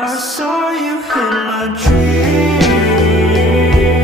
I saw you in